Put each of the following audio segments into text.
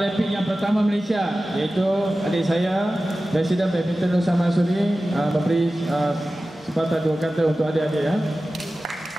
Olimpik yang pertama Malaysia iaitu adik saya Presiden Badminton Nusa Mansuri uh, memberi uh, sepatah dua kata untuk adik-adik ya.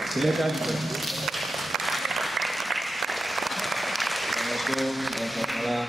Silakan. Assalamualaikum warahmatullahi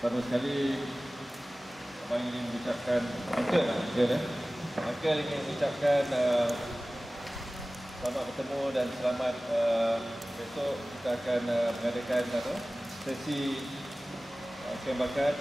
Pertama sekali Abang ingin mengucapkan Uncle lah eh Uncle ingin mengucapkan uh, Selamat bertemu dan selamat uh, Besok kita akan uh, mengadakan apa, Sesi uh, Camp Bakat.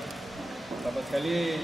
Pertama sekali.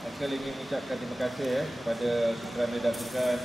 Uncle ingin mengucapkan terima kasih eh, Kepada Sukan Medan Sukan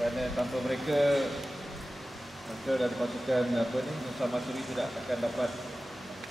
Kerana tanpa mereka maka dan pasukan apa ni Nusa Masuri tidak akan dapat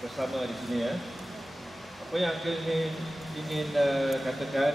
bersama di sini ya. Apa yang Uncle ingin, ingin uh, katakan?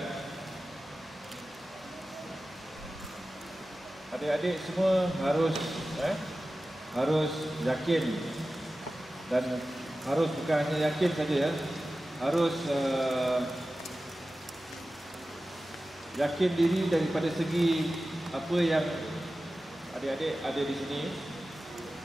Adik-adik semua harus eh, harus yakin dan harus bukan hanya yakin saja ya, harus uh, yakin diri daripada segi apa yang adik-adik ada di sini.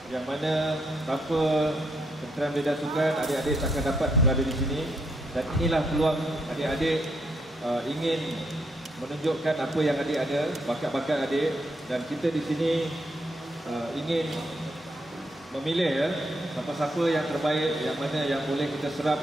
Yang mana tanpa Kementerian Beda Sukan adik-adik takkan dapat berada di sini. Dan inilah peluang adik-adik uh, ingin menunjukkan apa yang adik ada bakat-bakat adik. Dan kita di sini uh, ingin memilih ya. Siapa-siapa yang terbaik yang mana yang boleh kita serap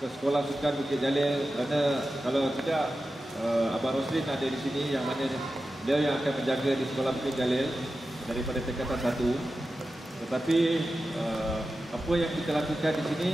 ke sekolah sukan Bukit Jalil. Kerana kalau tidak uh, Abang Roslin ada di sini yang mana dia yang akan menjaga di sekolah Bukit Jalil daripada tingkatan satu. Tetapi uh, apa yang kita lakukan di sini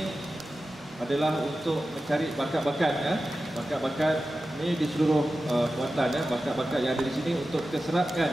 adalah untuk mencari bakat-bakat ya. Bakat-bakat ni di seluruh uh, Kuantan ya. Bakat-bakat yang ada di sini untuk kita serapkan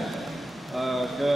uh, ke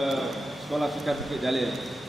sekolah sukan Bukit Jalil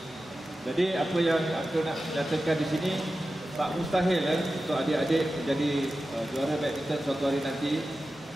jadi apa yang aku nak nyatakan di sini tak mustahil ya untuk adik-adik menjadi uh, juara badminton suatu hari nanti.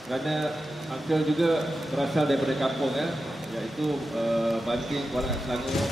Kerana Uncle juga berasal daripada kampung ya iaitu uh, Banting Kuala Selangor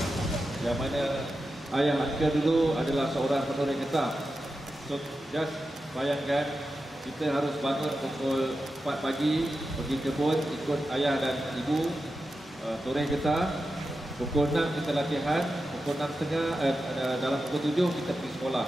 yang mana ayah Uncle dulu adalah seorang penoreh getah so just bayangkan kita harus bangun pukul 4 pagi pergi kebun ikut ayah dan ibu uh, toreh getah. Pukul 6 kita latihan pukul 6.30 eh, dalam pukul 7 kita pergi sekolah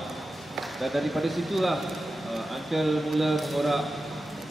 dan daripada situlah uh, Uncle mula mengorak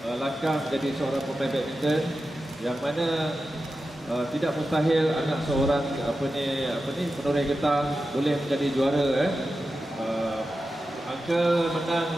uh, langkah menjadi seorang pemain badminton yang mana uh, tidak mustahil anak seorang apa ni apa ni penoreh getah boleh menjadi juara eh. Uh, Uncle menang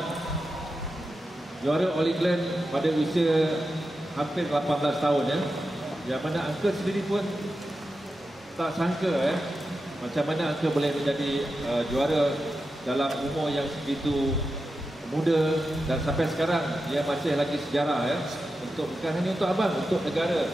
juara All England pada usia hampir 18 tahun ya. Yang mana Uncle sendiri pun tak sangka eh macam mana Uncle boleh menjadi uh, juara dalam umur yang segitu muda dan sampai sekarang dia masih lagi sejarah ya? Untuk bukan hanya untuk abang untuk negara.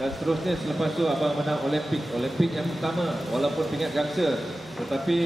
Dan seterusnya selepas tu abang menang Olimpik. Olimpik yang pertama walaupun tingkat gangsa tetapi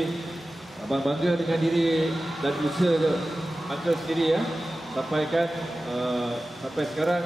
abang bangga dengan diri dan usaha Uncle sendiri ya? Sampai kan uh, sampai sekarang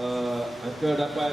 uh, Uncle dapat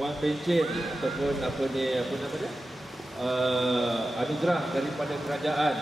Wan Pencin ataupun apa ni apa nama dia? Uh, anugerah daripada kerajaan.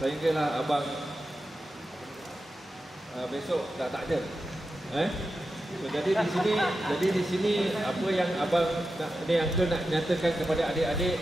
Sehinggalah abang uh, besok dah tak ada. Eh? So, jadi di sini jadi di sini apa yang abang nak ni uncle nak nyatakan kepada adik-adik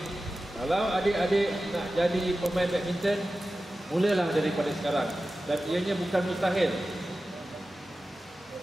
kalau adik-adik nak jadi pemain badminton mulalah daripada sekarang. Dan ianya bukan mustahil.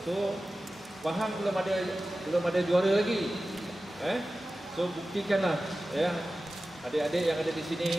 So Pahang belum ada belum ada juara lagi? Eh? So buktikanlah ya. Adik-adik yang ada di sini.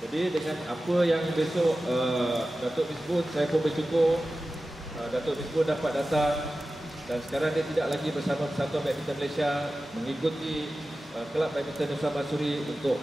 Jadi dengan apa yang besok uh, Datuk Misbun saya pun bersyukur uh, Datuk Misbun dapat datang. Dan sekarang dia tidak lagi bersama Persatuan Badminton Malaysia mengikuti uh, kelab badminton Nusa Mansuri untuk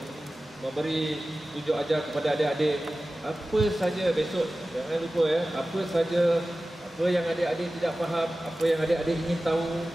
memberi tunjuk ajar kepada adik-adik apa saja besok jangan lupa ya apa saja apa yang adik-adik tidak faham apa yang adik-adik ingin tahu?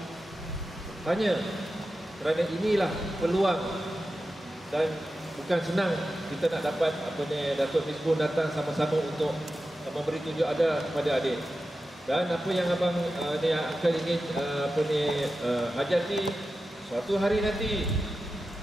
Tanya. Kerana inilah peluang. Dan bukan senang kita nak dapat apa ni Datuk Misbun datang sama-sama untuk uh, memberi tunjuk ada kepada adik. Dan apa yang abang uh, ni akan ingin uh, apa ni uh, hajati suatu hari nanti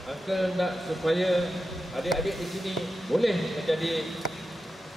Uncle nak supaya adik-adik di sini boleh menjadi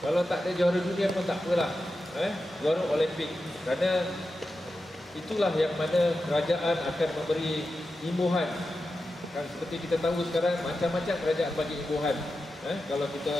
kalau tak ada juara dunia pun tak apalah eh juara olimpik kerana itulah yang mana kerajaan akan memberi imbuhan Kan seperti kita tahu sekarang macam-macam kerajaan bagi imbuhan. eh, kalau kita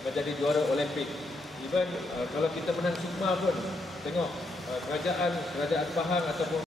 menjadi juara Olimpik. Even uh, kalau kita menang Sigma pun, tengok uh, kerajaan, kerajaan Pahang ataupun